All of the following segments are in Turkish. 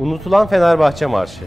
Unutulan Fenerbahçe Marşı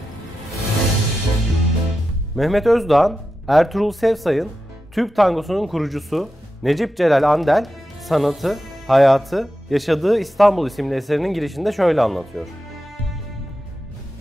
Mehmet Özdağ'ın Ertuğrul Sevsay'ın Türk tangosunun kurucusu Necip Celal Andel sanatı, hayatı, yaşadığı İstanbul isimli eserinin girişinde şöyle anlatıyor.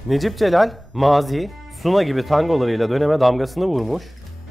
Necip Celal, Mazi, Suna gibi tangolarıyla döneme damgasını vurmuş,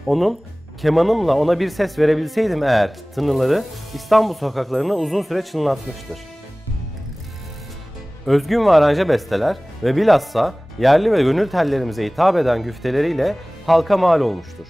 onun kemanımla ona bir ses verebilseydim eğer tınıları İstanbul sokaklarını uzun süre çınlatmıştır. Özgün ve aranje besteler ve bilhassa yerli ve gönül tellerimize hitap eden güfteleriyle halka mal olmuştur.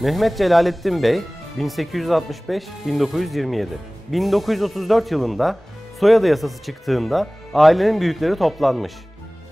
Mehmet Celalettin Bey 1865-1927 1934 yılında soyadı yasası çıktığında ailenin büyükleri toplanmış.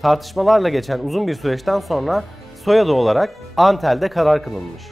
Tartışmalarla geçen uzun bir süreçten sonra soyadı olarak Antel'de karar kılınmış.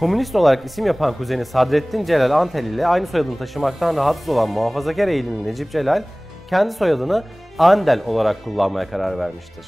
Komünist olarak isim yapan kuzeni Sadrettin Celal Antel ile aynı soyadını taşımaktan rahatsız olan muhafazakar eğilimli Necip Celal, kendi soyadını Andel olarak kullanmaya karar vermiştir.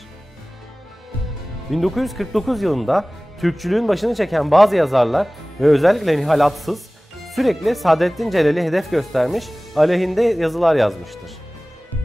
1949 yılında Türkçülüğün başını çeken bazı yazarlar ve özellikle Nihal Atsız sürekli Sadrettin Celal'i hedef göstermiş, aleyhinde yazılar yazmıştır.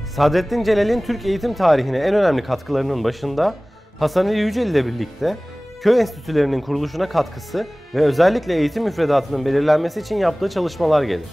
Sadrettin Celal'in Türk eğitim tarihine en önemli katkılarının başında Hasan Ali Yücel ile birlikte köy enstitülerinin kuruluşuna katkısı ve özellikle eğitim müfredatının belirlenmesi için yaptığı çalışmalar gelir.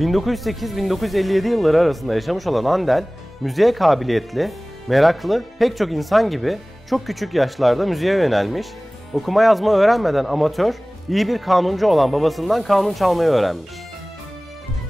1908-1957 yılları arasında yaşamış olan Andel, müziğe kabiliyetli, meraklı, pek çok insan gibi çok küçük yaşlarda müziğe yönelmiş, okuma yazma öğrenmeden amatör, iyi bir kanuncu olan babasından kanun çalmayı öğrenmiş.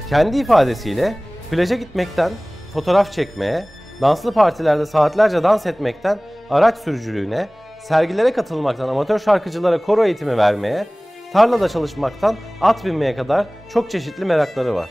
Kendi ifadesiyle plaja gitmekten fotoğraf çekmeye, danslı partilerde saatlerce dans etmekten araç sürücülüğüne, sergilere katılmaktan amatör şarkıcılara koro eğitimi vermeye, tarlada çalışmaktan at binmeye kadar çok çeşitli merakları var.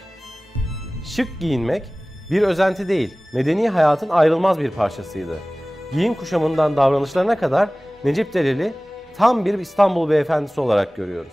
Şık giyinmek bir özenti değil, medeni hayatın ayrılmaz bir parçasıydı. Giyim kuşamından davranışlarına kadar Necip Celal'i tam bir İstanbul beyefendisi olarak görüyoruz.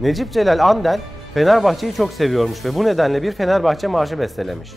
Necip Celal Andel Fenerbahçe'yi çok seviyormuş ve bu nedenle bir Fenerbahçe marşı bestelemiş.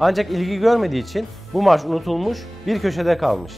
Ancak ilgi görmediği için bu marş unutulmuş, bir köşede kalmış.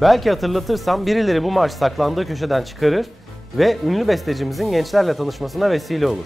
Belki hatırlatırsam birileri bu marş saklandığı köşeden çıkarır ve ünlü bestecimizin gençlerle tanışmasına vesile olur.